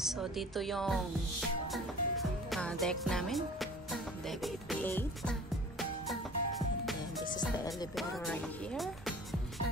So, dito yung uh, deck namin. Deck 8. And then, this is the elevator right here.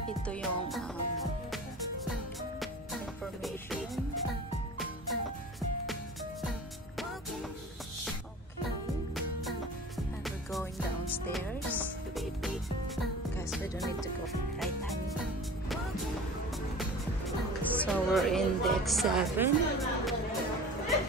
Ito yung um, information. Okay. And we're going downstairs. Because we don't need to go right hand. So we're in deck 7.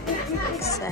7.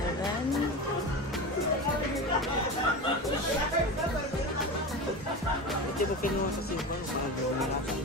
Hindi ba kinuha sa cellphone? Baka gawin nila. Nga? Okay.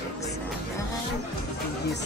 Deck 7. Yes.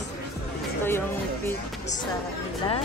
Ito yung pizza nila.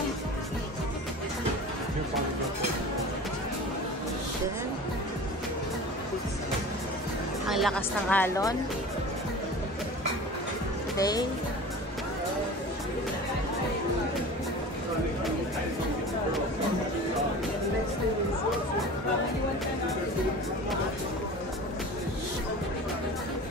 Then, ang lakas ng alon. Today,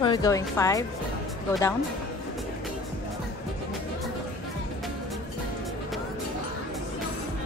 we're going five. Go down.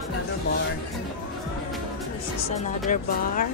Another bar. This is another bar.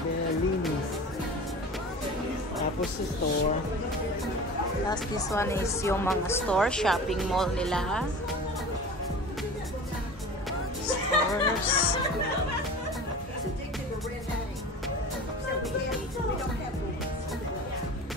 Belinis. Tapos store. Tapos this one is yung mga store, shopping mall nila.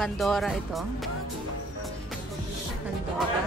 Pandora ito. Pandora.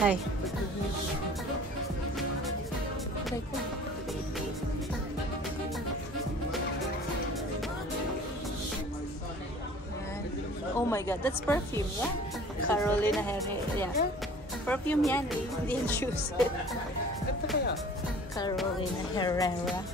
Ay. Aray ko. Oh my god, that's perfume, yeah? Carolina Herrera. Yeah. Perfume yan, eh. hindi yan shoes. Ito kaya? Carolina Herrera.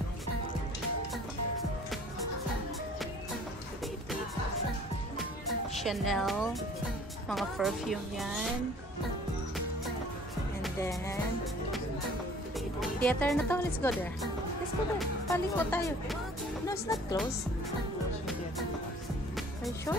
Chanel. Mga perfume yan. And then, theater na to. Let's go there. Let's go there. Paliko tayo. No, it's not close. Are you sure?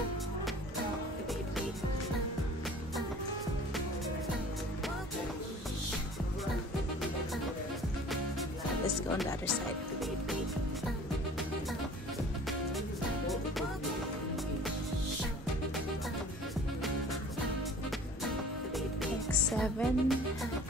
X7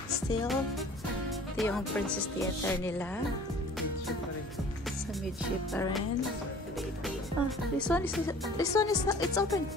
still. Ito yung Princess Theater nila. Sa midship pa rin. Ah, this one is this one is not, it's open.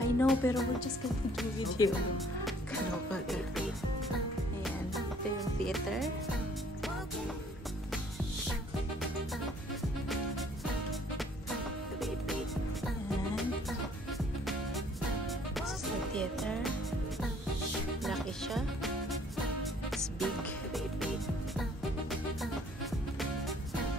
I know, pero we're just to do video. Kaloka ka. Ayan, ito yung theater.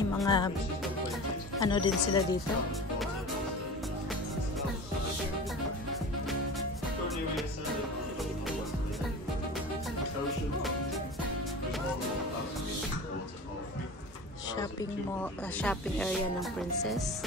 May mga ano din sila dito. Shopping mall, uh, shopping area ng Princess.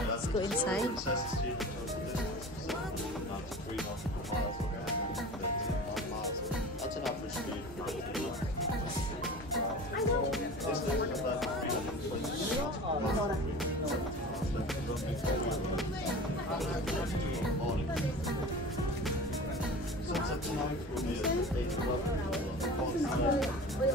Let's go inside.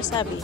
Where's Abby?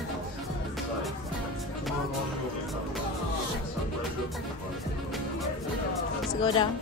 Let's go down.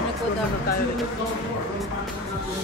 Ano po daw?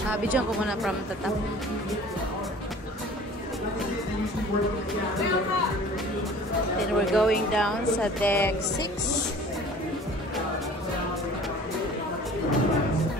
Ah, bidyan ko muna from the top. Then we're going down sa deck 6.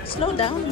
Slow down.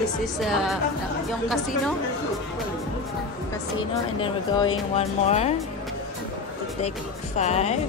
This is uh, yung casino. Casino and then we're going one more to deck 5.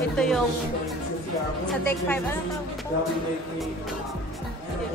Ito yung sa deck 5. Ano tawag ito?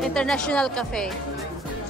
International Cafe.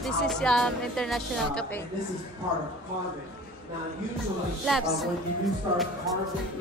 This is um, International Cafe. This is part of Labs. uh,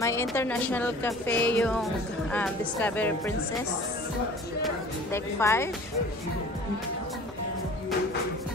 May International Cafe yung um, Discovery Princess. Deck 5.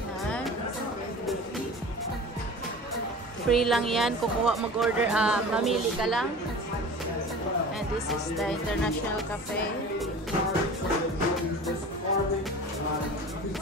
Yan. Free lang yan. Kukuha, mag-order, ah, mamili ka lang. And this is the International Cafe.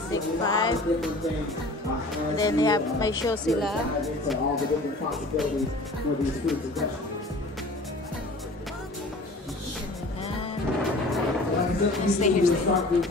Deck 5. And then they have my show sila. Stay here, stay here.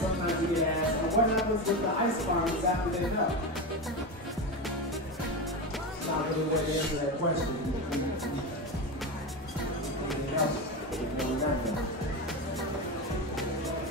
Sometimes you get asked, what happens with the ice farmers after they know? It's not really way to answer that question.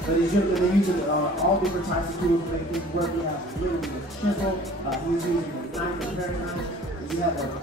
But using uh, all different types of tools to make things work. We have literally a chisel, uh, he's using a knife, a knife. We have a,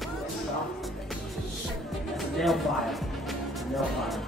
that's a, nail file. A nail file.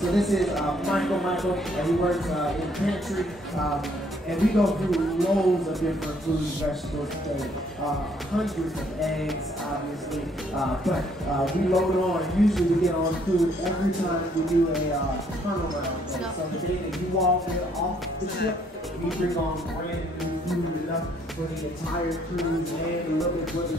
So this is uh, Michael. Michael, and he works uh, in pantry. Um, and we go through loads of different foods, vegetables today, uh, hundreds of eggs, obviously. Uh, but uh, we load on. Usually we get on food every time we do a uh, turnaround. day. So- the day that you walk in off the ship, we bring on brand new food enough for the entire cruise and a little bit for the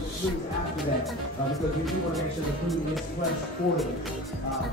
cruise after that. Uh, because we do want to make sure the food is fresh for them. Uh,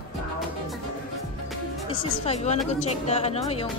This is 5. You wanna go check the, ano, yung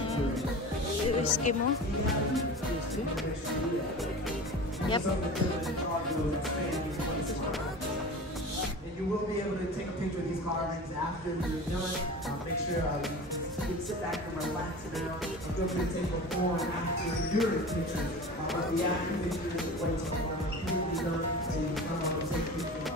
whiskey mo? Yep. And you will be able to take a picture of these carvings after you're done. Uh, make sure uh, you can sit back and relax now. And feel free to take before and after during pictures. Uh, but the after picture is wait till uh, you'll be done you come up and take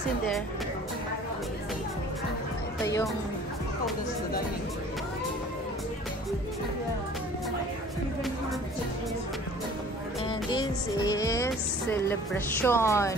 What's in there? Ito yung And this is celebration.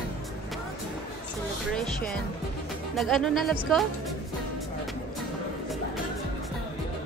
Celebration. Nag-ano na, loves ko?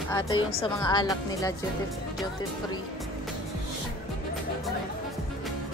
Ah, ito yung sa mga alak nila, duty, duty free.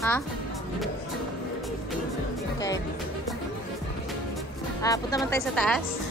Ha? Okay. Ah, punta man tayo sa taas.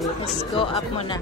Let's go up muna.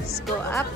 Let's go up.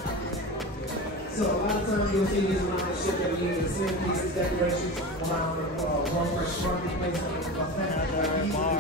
So of times you'll see these the ship that we the same pieces, decorations around uh, World Fresh Marketplace. Another bar.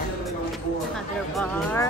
Another bar.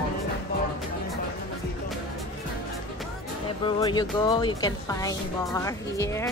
Everywhere you go, you can find bar here.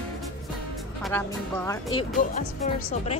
Maraming bar. Eh, go ask for sobre.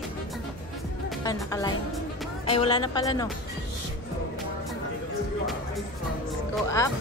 Ah, nakaline. Ay, wala na pala, no? Let's go up.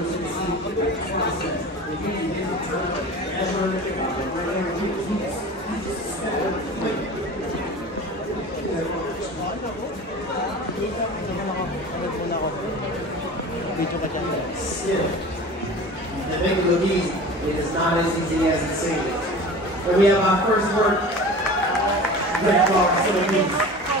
vượt qua sự bình Hãy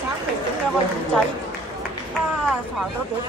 subscribe cho kênh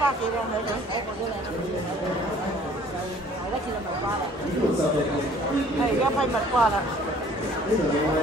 Ghiền Mì Gõ Để không bỏ lỡ những video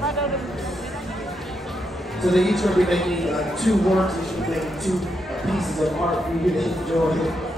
hấp dẫn So they each will be making uh, two works, each will be making two pieces of art for you to enjoy.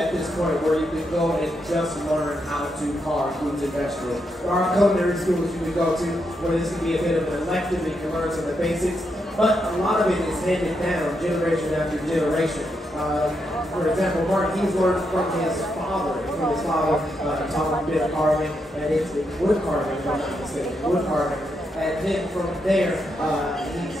Fruits. There are culinary schools you can go to where this can be a bit of an elective and you can learn some of the basics, but a lot of it is handed down generation after generation. Uh, for example, Mark, he's learned from his father. From his father, uh, taught him bit carving, and it's wood carving, if I'm not mistaken, wood carving. And then from there, uh, he's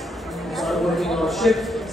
started working on a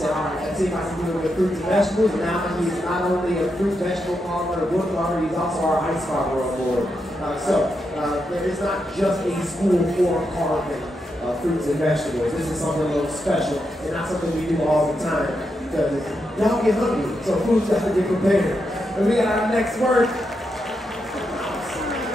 right, let's see if I can do it with fruits and vegetables. Now he's not only a fruit vegetable farmer, a wood farmer, he's also our ice farmer on board. Uh, so uh, there is not just a school for carving uh, fruits and vegetables. This is something a little special and not something we do all the time. Because y'all get hungry, so food's got to get prepared. And we got our next word.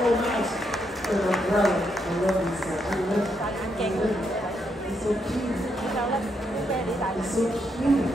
Oh. I so cute. It's so cute.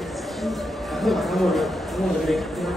It's cute. I feel like I want to, I want to make, you know,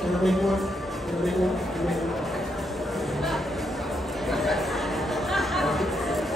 can I make one? Can I make one? Can I make one?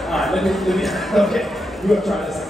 All right, let me, let me, okay. We're going to try this.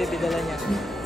Yan may baby dala niya.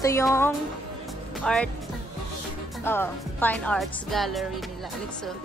Ito yung art, oh, fine arts gallery nila. Let's go.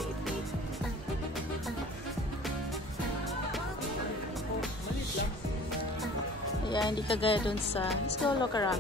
Ayan, hindi kagaya dun sa, let's go look around.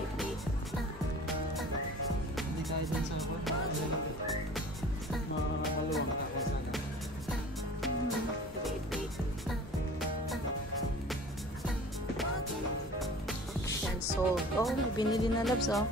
Binili na labs, oh.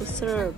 To serve.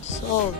Sold.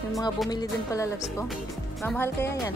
May mga bumili din pala labs ko. Mamahal kaya yan.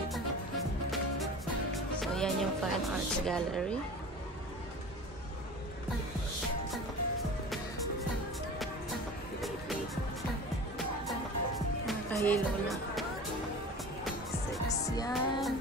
So, yan yung Fine Arts Gallery. Nakahilo na. Six yan.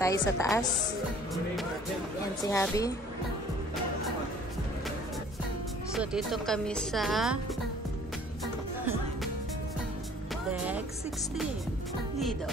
Tayo sa taas. Yan si Habi. So, dito kami sa Deck 16. Lido.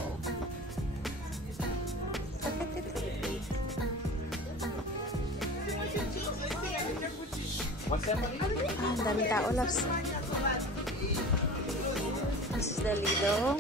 Ah, ang daming tao, Laps. This is the Lido.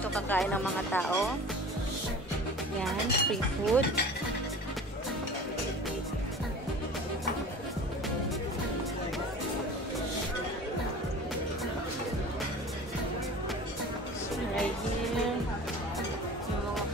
Ito kakain ng mga tao. Yan, free food.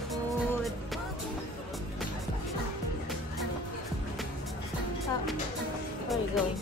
Food. Ah, where are you going?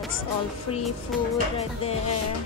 That's all free food right there.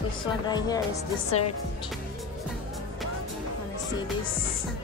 This one right here is dessert. Wanna see this?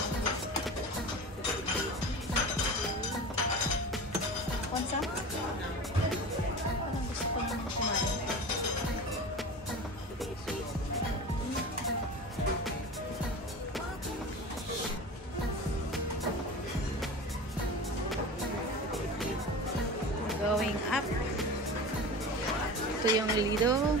Ito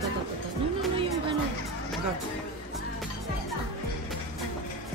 No, no, no, yung ano.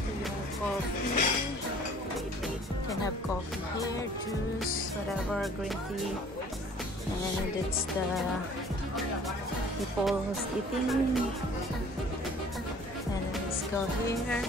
Yung coffee. Can have coffee here, juice, whatever, green tea. And it's the people who's eating. And let's go here.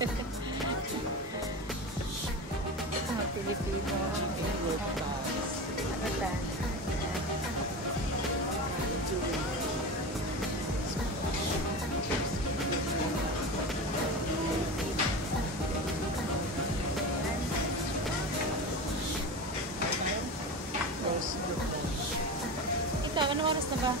Diba? ba?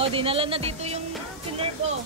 Oh, dinala na dito yung kinurb, oh.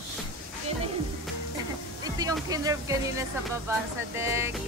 Ito yung kinurb kanina sa baba, sa deck.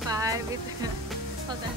Five. Hold on.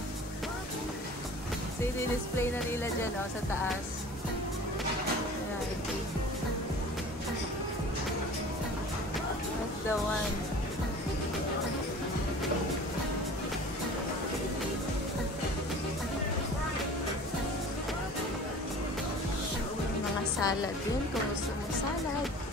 So, display na nila dyan, oh, sa taas. The one. Mga salad yun. Kung gusto mo salad.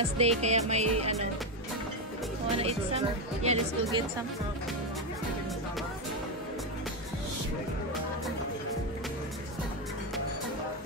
Last day kaya may ano. Wanna eat some? Yeah, let's go get some.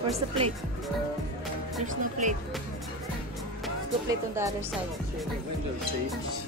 Where's the plate? There's no plate. Let's go plate on the other side. Window seats.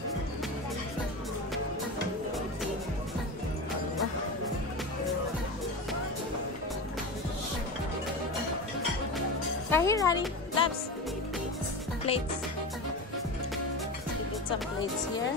Some plates here.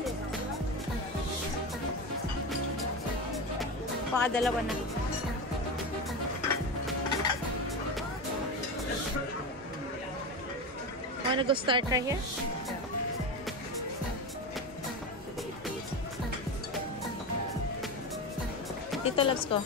Baka dalawa na. Wanna go start right here? Dito, labs ko.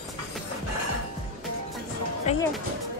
Right here.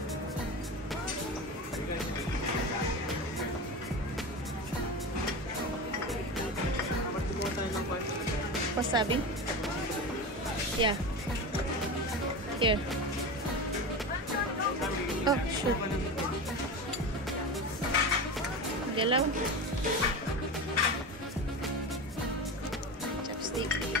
Chopstick.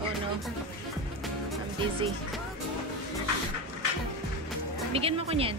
Oh no. I'm busy. Bigyan mo ko niyan.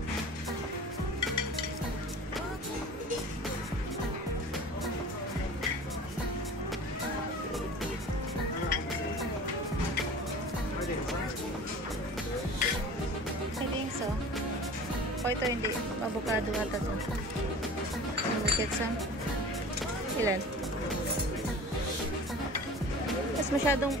Masyadong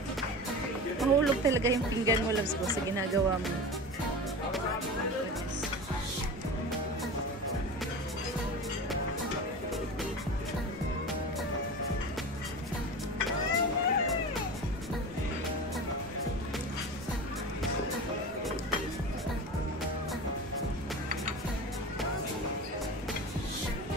mahulog talaga yung pinggan mo, loves ko, sa ginagawa mo.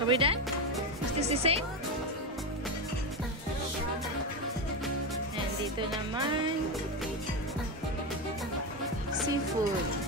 Are we done? Same? And dito naman, seafood.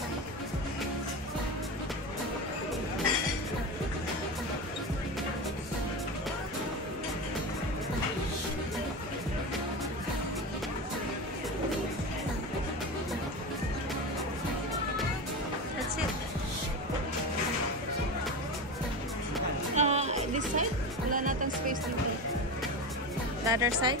Other side?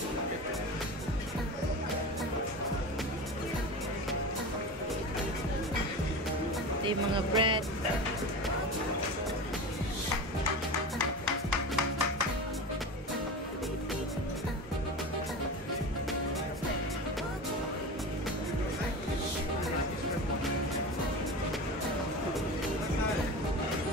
Ito yung mga bread.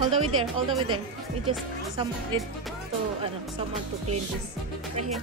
All the way there, all the way there. We just some need to ano, someone to clean this. Right. Here?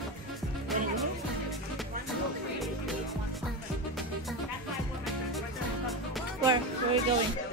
Where? Where are you going?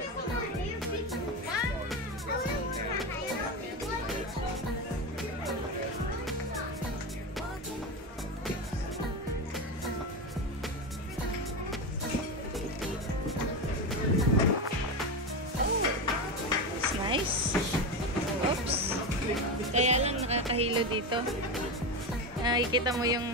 Nakikita mo yung...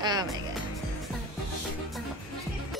Oh my God.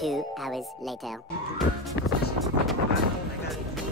Two hours later.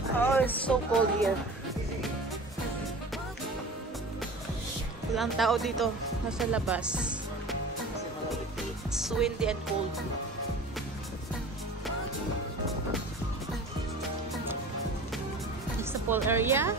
Oh, it's so cold here. Walang tao dito. Nasa labas. It's windy and cold. It's the pool area.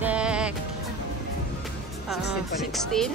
Deck uh, 16.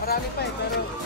Marami pa eh, pero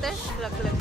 water? Look, look.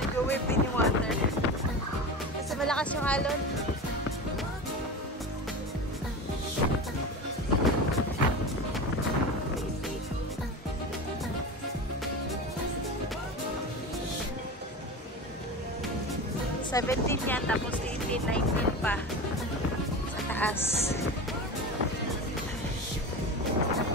Nag-wave din yung water. Kasi malakas yung alon. Seventeen yan, tapos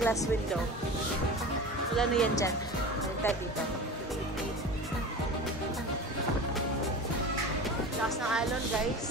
glass window? Wala ano yan dyan. Balik tayo dito. Lakas ng alon, guys.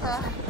Ah.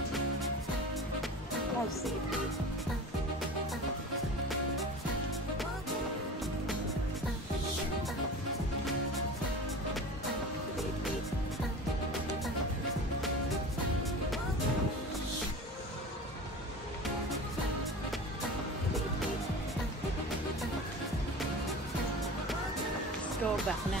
Back na.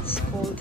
It's cold.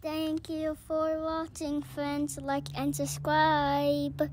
Thank you for watching, friends. Like and subscribe.